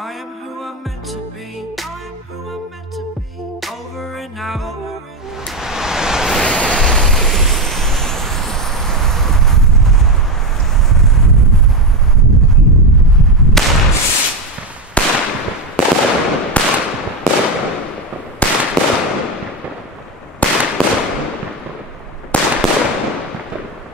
I am who I'm meant to be.